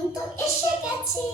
বসন্ত এসে গেছে।